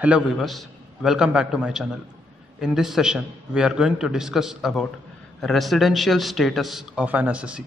Hello viewers, welcome back to my channel. In this session, we are going to discuss about residential status of an assessee.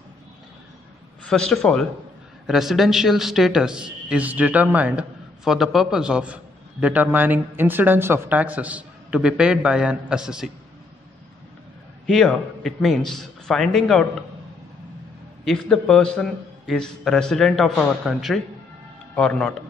First of all, residential status is determined for the purpose of determining incidence of taxes to be paid by an assessee. Here, it means finding out if the person is resident of our country or not.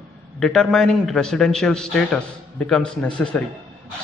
Determining residential status becomes necessary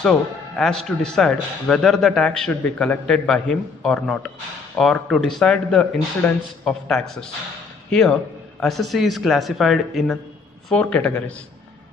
so as to decide whether the tax should be collected by him or not, or to decide the incidence of taxes. Here, assessee is classified in four categories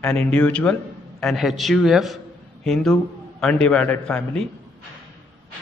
an individual, an HUF, Hindu undivided family,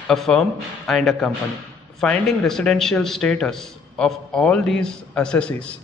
a firm, and a company. Finding residential status of all these assessees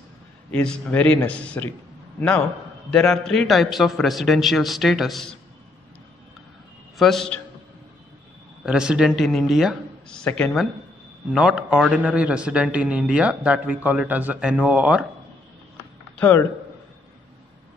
is very necessary. Now, there are three types of residential status. First, resident in India. Second one, not ordinary resident in India, that we call it as NOR. Third,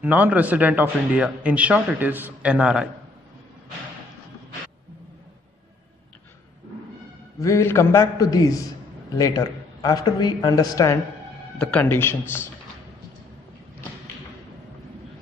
non resident of India, in short, it is NRI. We will come back to these later after we understand the conditions.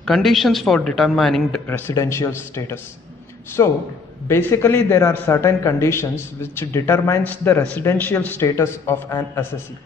Conditions for determining residential status. So, basically there are certain conditions which determines the residential status of an assessee.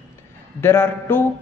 There are two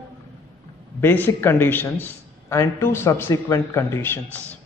basic conditions and two subsequent conditions.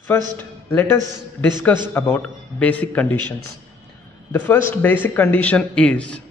First, let us discuss about basic conditions. The first basic condition is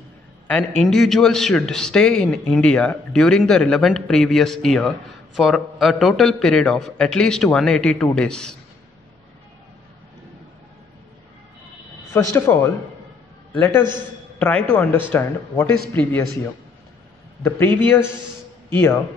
an individual should stay in India during the relevant previous year for a total period of at least 182 days. First of all, let us try to understand what is previous year. The previous year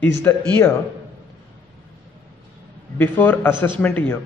is the year before assessment year.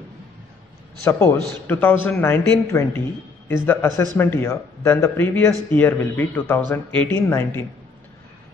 Suppose 2019-20 is the assessment year, then the previous year will be 2018-19.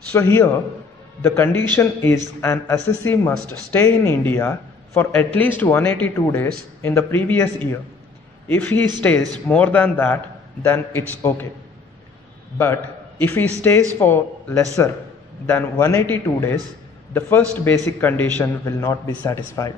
So here the condition is an assessee must stay in India for at least 182 days in the previous year. If he stays more than that, then it's okay. But if he stays for lesser than 182 days, the first basic condition will not be satisfied.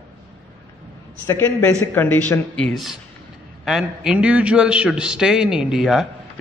Second basic condition is an individual should stay in India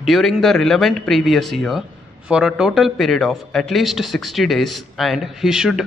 during the relevant previous year for a total period of at least 60 days and he should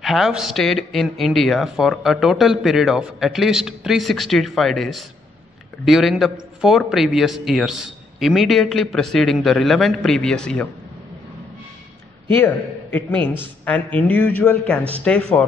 have stayed in India for a total period of at least 365 days during the four previous years immediately preceding the relevant previous year. Here it means an individual can stay for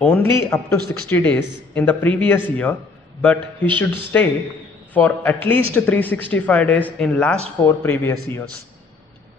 only up to 60 days in the previous year but he should stay for at least 365 days in last four previous years.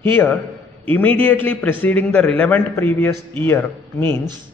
Here immediately preceding the relevant previous year means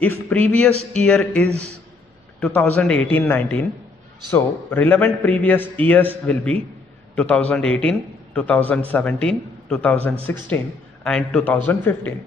if previous year is 2018-19 so relevant previous years will be 2018, 2017, 2016 and 2015.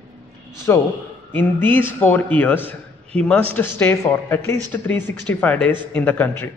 So in these four years he must stay for at least 365 days in the country.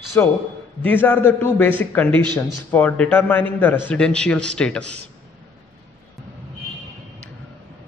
So these are the two basic conditions for determining the residential status.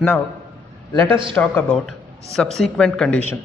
Now let us talk about subsequent condition.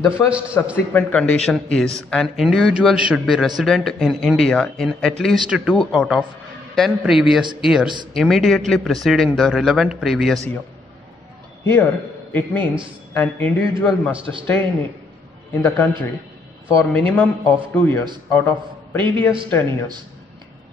The first subsequent condition is an individual should be resident in India in at least 2 out of 10 previous years immediately preceding the relevant previous year. Here it means an individual must stay in, in the country for minimum of 2 years out of previous 10 years.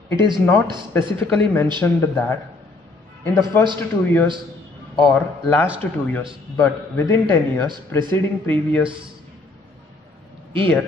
It is not specifically mentioned that in the first 2 years or last 2 years but within 10 years preceding previous year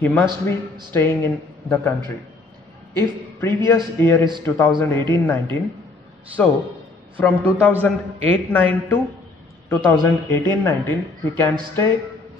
he must be staying in the country if previous year is 2018-19 so from 2008-9 to 2018-19 he can stay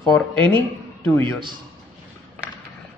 for any 2 years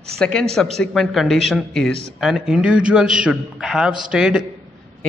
second subsequent condition is an individual should have stayed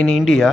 in india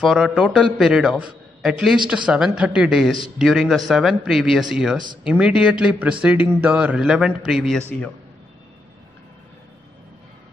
for a total period of at least 730 days during the seven previous years immediately preceding the relevant previous year.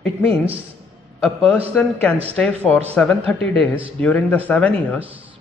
It means a person can stay for 730 days during the seven years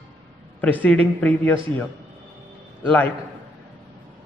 preceding previous year. Like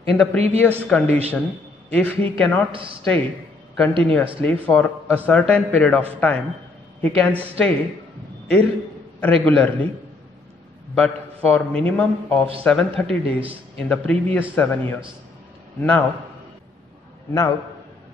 in the previous condition, if he cannot stay continuously for a certain period of time, he can stay irregularly but for minimum of 730 days in the previous 7 years. Now, now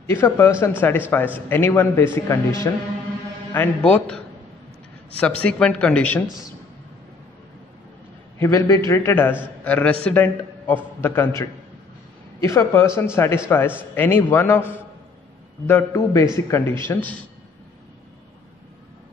if a person satisfies any one basic condition and both subsequent conditions, he will be treated as a resident of the country. If a person satisfies any one of the two basic conditions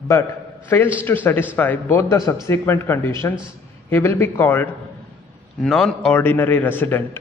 but fails to satisfy both the subsequent conditions, he will be called non-ordinary resident.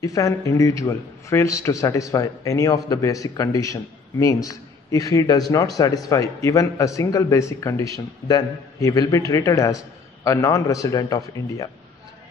If an individual fails to satisfy any of the basic condition means if he does not satisfy even a single basic condition then he will be treated as a non-resident of India.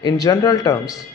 In general terms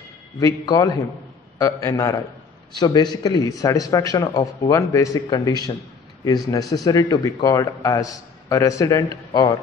we call him a NRI. So basically satisfaction of one basic condition is necessary to be called as a resident or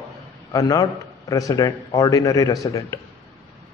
a not resident ordinary resident.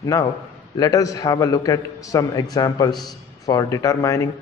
Now let us have a look at some examples for determining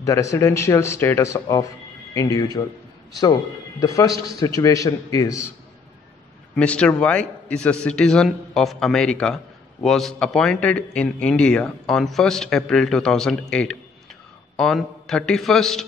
the residential status of individual. So the first situation is Mr. Y is a citizen of America was appointed in India on 1st April 2008. On 31st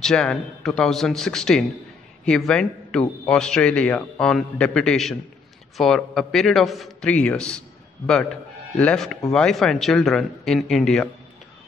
Jan 2016, he went to Australia on deputation for a period of three years, but left wife and children in India.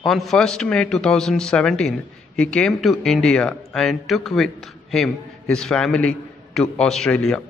On 1st May 2017, he came to India and took with him his family to Australia.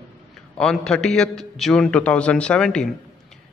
On 30th June 2017,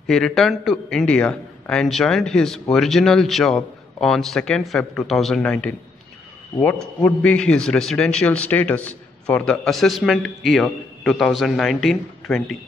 he returned to India and joined his original job on 2nd Feb 2019 what would be his residential status for the assessment year 2019-20.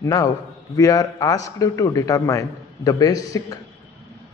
Now we are asked to determine the basic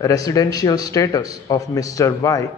residential status of Mr. Y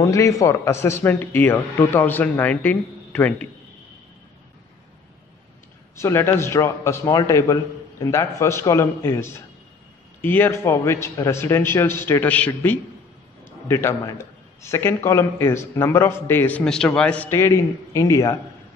only for assessment year 2019-20. So let us draw a small table. In that first column is year for which residential status should be determined. Second column is number of days Mr. Y stayed in India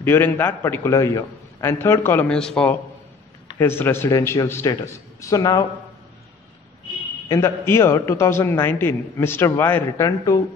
during that particular year. And third column is for his residential status. So now in the year 2019, Mr. Y returned to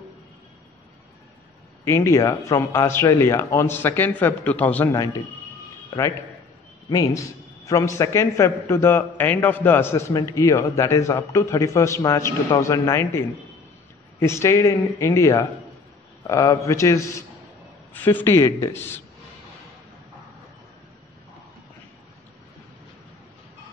India from Australia on 2nd Feb 2019. Right? Means from 2nd Feb to the end of the assessment year, that is up to 31st March 2019 he stayed in India, uh, which is 58 days.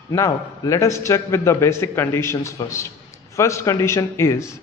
Now, let us check with the basic conditions first. First condition is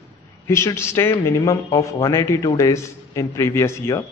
he should stay minimum of 182 days in previous year.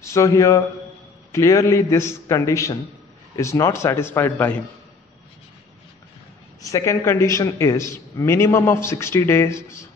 So here clearly this condition is not satisfied by him. Second condition is minimum of 60 days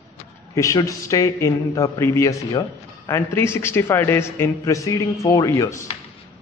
he should stay in the previous year and 365 days in preceding 4 years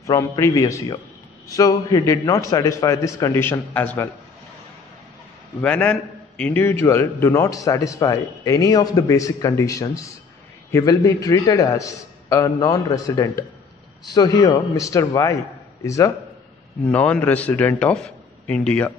from previous year. So he did not satisfy this condition as well. When an individual do not satisfy any of the basic conditions, he will be treated as a non-resident. So here Mr. Y is a non-resident of India.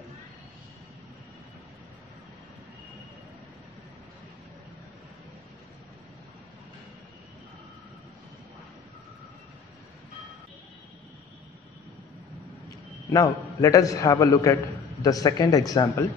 Now let us have a look at the second example.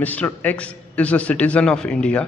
Mr. X is a citizen of India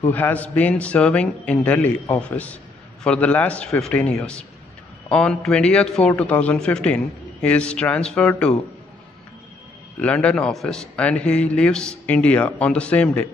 who has been serving in Delhi office for the last 15 years. On 20th 4 2015, he is transferred to London office and he leaves India on the same day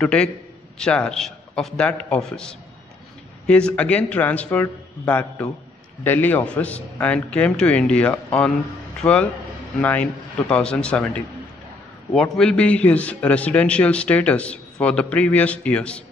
to take charge of that office. He is again transferred back to Delhi office and came to India on 12 9 2017. What will be his residential status for the previous years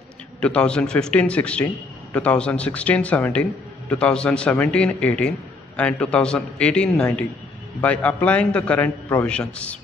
2015 16, 2016 17, 2017 18, and 2018 19 by applying the current provisions?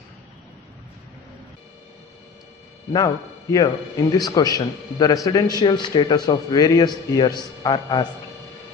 Now, here in this question, the residential status of various years are asked.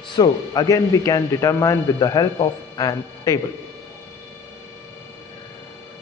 So, again we can determine with the help of an table.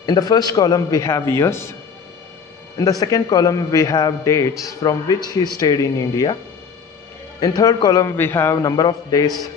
In the first column we have years. In the second column we have dates from which he stayed in India. In third column we have number of days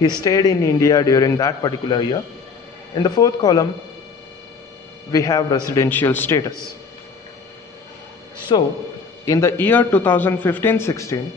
he stayed in India during that particular year. In the fourth column we have residential status. So, in the year 2015-16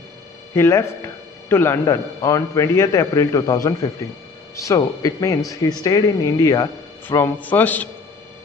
he left to London on 20th April 2015. So, it means he stayed in India from 1st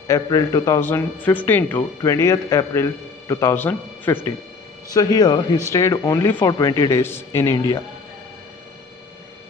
April 2015 to 20th April 2015. So here he stayed only for 20 days in India.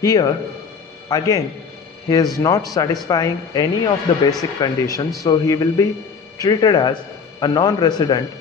Here again he is not satisfying any of the basic conditions so he will be treated as a non-resident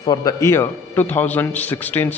for the year 2016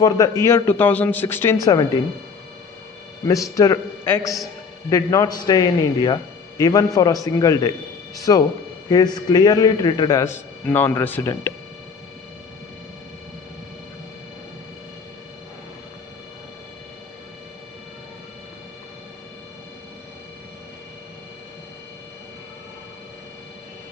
For the year 2016 17, Mr. X did not stay in India even for a single day, so he is clearly treated as non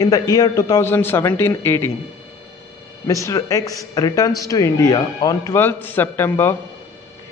In the year 2017 18, Mr. X returns to India on 12th September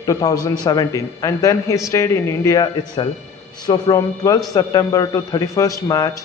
2017 and then he stayed in India itself. So from 12th September to 31st March,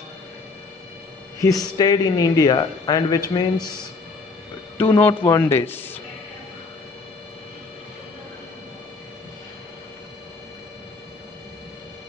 he stayed in India and which means 201 days.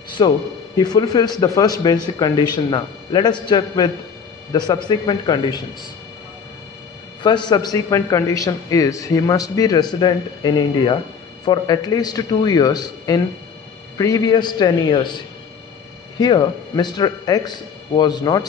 So he fulfills the first basic condition now. Let us check with the subsequent conditions. First subsequent condition is he must be resident in India for at least 2 years in previous 10 years. Here Mr. X was not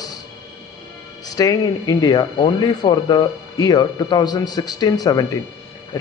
staying in India only for the year 2016-17.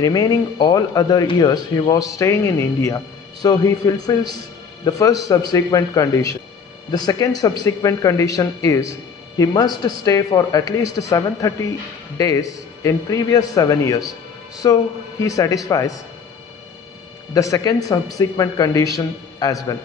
Remaining all other years he was staying in India. So he fulfills the first subsequent condition. The second subsequent condition is he must stay for at least 730 days in previous 7 years. So he satisfies the second subsequent condition as well.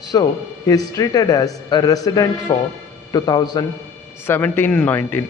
So he is treated as a resident for 2017-19.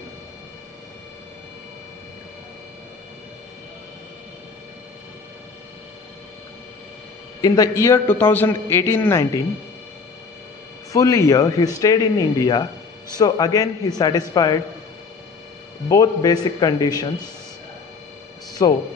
In the year 2018-19, full year he stayed in India so again he satisfied both basic conditions. So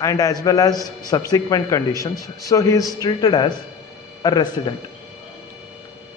and as well as subsequent conditions. So he is treated as a resident.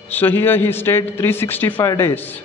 So here he stayed 365 days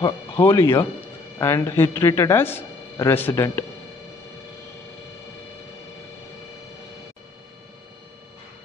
whole year and he treated as resident.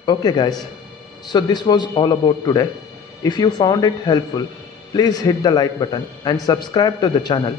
Okay guys, so this was all about today. If you found it helpful, Please hit the like button and subscribe to the channel.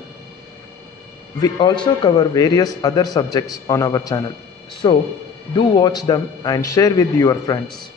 We also cover various other subjects on our channel. So do watch them and share with your friends.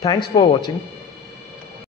Thanks for watching.